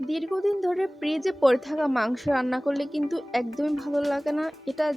দীর্ঘদিন ধরে ফ্রিজে পড়ে থাকা মাংস রান্না করলে কিন্তু একদমই ভালো লাগে না। এটা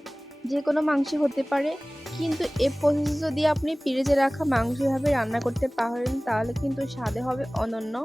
যে কোনো মাংস হতে পারে। কিন্তু এ প্রসেসে যদি আপনি ফ্রিজে রাখা মাংস এভাবে রান্না করতে পারেন, তাহলে কিন্তু স্বাদে হবে অনন্য।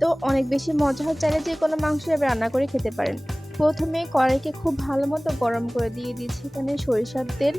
তো অনেক বেশি মজা হয়, চাইলে যে কোনো মাংস রান্না করে খেতে পারেন। প্রথমে কড়াইকে খুব ভালো মতো গরম করে দিয়ে দিচ্ছি এখানে সরিষার তেল।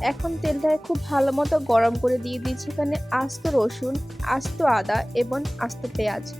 এখন তেলটাকে খুব ভালো মতো গরম করে দিয়ে দিচ্ছি এখানে আস্ত রসুন, আস্ত আদা এবং আস্ত পেঁয়াজ।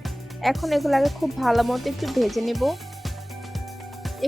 এখন এগুলাকে খুব ভালো মতো একটু ভেজে নেব।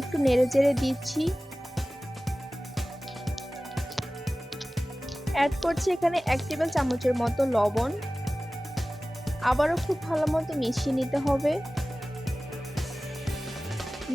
একটু নেড়ে চেড়ে দিচ্ছি। অ্যাড করছি এখানে এক টেবিল চামচের মতো লবণ। আবারও খুব ভালো মতো মিশিয়ে নিতে হবে।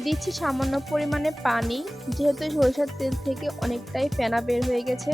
দিচ্ছি সামান্য পরিমাণে পানি, যেহেতু সরিষার তেল থেকে অনেকটাই ফেনা বের হয়ে গেছে।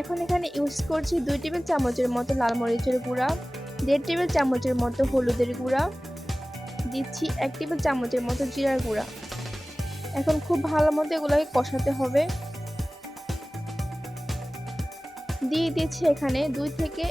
এখন এখানে ইউজ করছি দুই টেবিল চামচের মতো লাল মরিচের গুঁড়া। দেড় টেবিল চামচের মতো হলুদের গুঁড়া। দিচ্ছি এক টেবিল চামচের মতো জিরার গুঁড়া। এখন খুব ভালো মতো এগুলোকে কষাতে হবে। দিয়ে দিচ্ছি এখানে দুই থেকে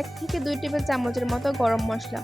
এক থেকে দুই টেবিল চামচের মতো গরম মশলা।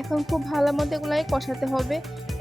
এখন খুব ভালো মতো এগুলোকে কষাতে হবে।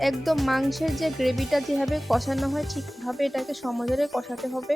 একদম মাংসের যে গ্রেভিটা যেভাবে কষানো হয় ঠিকভাবে এটাকে সমঝরে কষাতে হবে।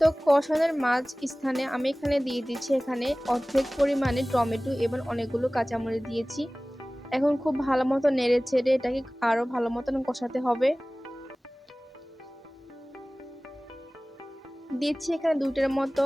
তো কষানোর মাছ স্থানে আমি এখানে দিয়ে দিচ্ছি এখানে অর্ধেক পরিমাণে টমেটো এবং অনেকগুলো কাঁচামরিচ দিয়েছি। এখন খুব ভালো মতো নেড়ে ছেড়ে এটাকে আরও ভালো মতন কষাতে হবে। দিচ্ছি এখানে দুটোর মতো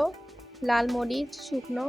লাল মরিচ, শুকনো।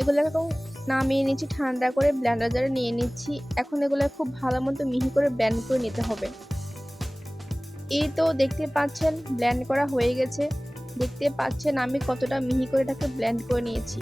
এগুলো এখন নামিয়ে নিচ্ছি, ঠান্ডা করে ব্ল্যান্ডার জারে নিয়ে নিচ্ছি। এখন এগুলো খুব ভালো মতো মিহি করে ব্যান্ড করে নিতে হবে। এই তো দেখতে পাচ্ছেন ব্ল্যান্ড করা হয়ে গেছে। দেখতে পাচ্ছেন আমি কতটা মিহি করে এটাকে ব্ল্যান্ড করে নিয়েছি।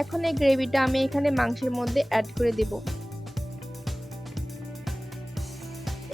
এখন এই গ্রেভিটা আমি এখানে মাংসের মধ্যে অ্যাড করে দেব।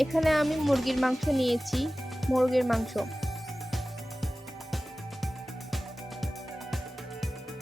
এখানে আমি মুরগির মাংস নিয়েছি, মুরগির মাংস।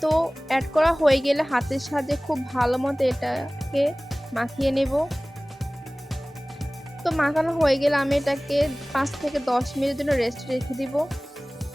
তো অ্যাড করা হয়ে গেলে হাতের সাহায্যে খুব ভালো মতো এটাকে মাখিয়ে নেব। তো মাখানো হয়ে গেলে আমি এটাকে পাঁচ থেকে দশ মিনিটের জন্য রেস্ট রেখে দিব।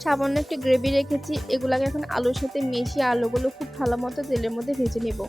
সামান্য একটি গ্রেভি রেখেছি, এগুলাকে এখন আলুর সাথে মিশিয়ে আলুগুলো খুব ভালো মতো তেলের মধ্যে ভেজে নেব।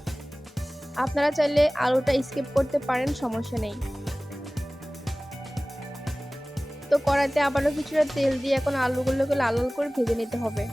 আপনারা চাইলে আলুটা স্কিপ করতে পারেন, সমস্যা নেই। তো কড়াইতে আবারও কিছুটা তেল দিয়ে এখন আলুগুলোকে লাল লাল করে ভেজে নিতে হবে।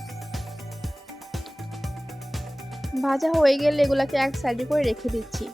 ভাজা হয়ে গেলে এগুলাকে এক সাইডে করে রেখে দিচ্ছি।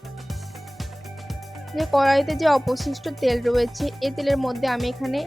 যে কড়াইতে যে অবশিষ্ট তেল রয়েছে, এ তেলের মধ্যে আমি এখানে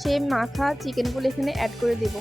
সেই মাখা চিকেনগুলো এখানে অ্যাড করে দেব।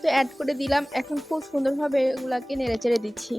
তো অ্যাড করে দিলাম, এখন খুব সুন্দরভাবে এগুলাকে নেড়ে চেড়ে দিচ্ছি।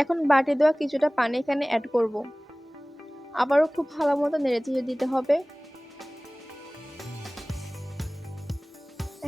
এখন বাটি দেওয়া কিছুটা পানি এখানে অ্যাড করব। আবারও খুব ভালো মতো নেড়ে চেড়ে দিতে হবে।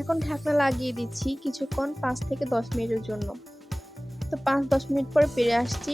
এখন ঢাকনা লাগিয়ে দিচ্ছি কিছুক্ষণ পাঁচ থেকে দশ মিনিটের জন্য। তো পাঁচ দশ মিনিট পরে পেরে আসছি।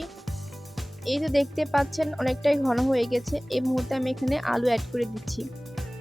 এই তো দেখতে পাচ্ছেন অনেকটাই ঘন হয়ে গেছে। এই মুহূর্তে আমি এখানে আলু অ্যাড করে দিচ্ছি।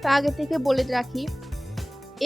তো আগে থেকে বলে রাখি,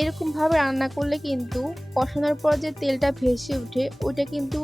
এরকমভাবে রান্না করলে কিন্তু কষানোর পর যে তেলটা ভেসে উঠে ওইটা কিন্তু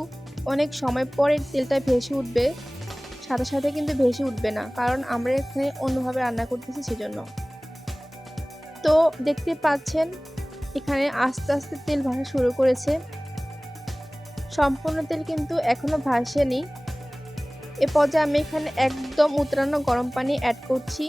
অনেক সময় পরে তেলটা ভেসে উঠবে, সাথে সাথে কিন্তু ভেসে উঠবে না। কারণ আমরা এখানে অন্যভাবে রান্না করতেছি সেজন্য। তো দেখতে পাচ্ছেন এখানে আস্তে আস্তে তেল ভাসা শুরু করেছে। সম্পূর্ণ তেল কিন্তু এখনও ভাসেনি। এ পর্যায়ে আমি এখানে একদম উতরানো গরম পানি অ্যাড করছি।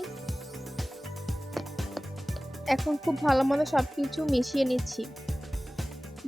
এখন খুব ভালো মতো সব কিছু মিশিয়ে নিচ্ছি।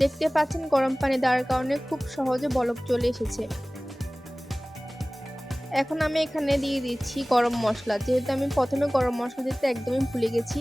দেখতে পাচ্ছেন গরম পানি দেওয়ার কারণে খুব সহজে বলক চলে এসেছে। এখন আমি এখানে দিয়ে দিচ্ছি গরম মশলা। যেহেতু আমি প্রথমে গরম মশলা দিতে একদমই ভুলে গেছি।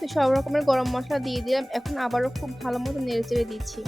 তো সব রকমের গরম মশলা দিয়ে দিলাম। এখন আবারও খুব ভালো মতো নেড়ে চেড়ে দিচ্ছি।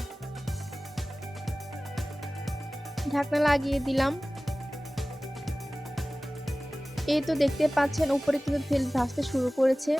ঢাকনা লাগিয়ে দিলাম। এই তো দেখতে পাচ্ছেন, উপরে কিন্তু তেল ভাসতে শুরু করেছে।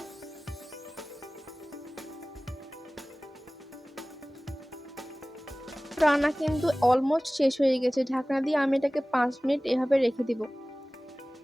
রান্না কিন্তু অলমোস্ট শেষ হয়ে গেছে। ঢাকনা দিয়ে আমি এটাকে পাঁচ মিনিট এভাবে রেখে দিব।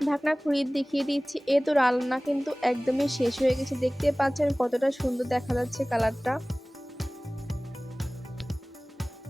ঢাকনা খুঁড়িয়ে দেখিয়ে দিচ্ছি। এ তো রান্না কিন্তু একদমই শেষ হয়ে গেছে। দেখতে পাচ্ছেন কতটা সুন্দর দেখা যাচ্ছে কালারটা।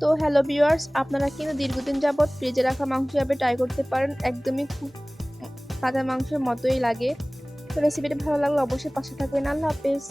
তো হ্যালো ভিউয়ার্স, আপনারা কিন্তু দীর্ঘদিন যাবৎ ফ্রিজে রাখা মাংস হিসাবে ট্রাই করতে পারেন। একদমই খুব কাঁচা মাংসের মতোই লাগে। তো রেসিপিটা ভালো লাগলে অবশ্যই পাশে থাকবেন। আল্লাহ হাফেজ।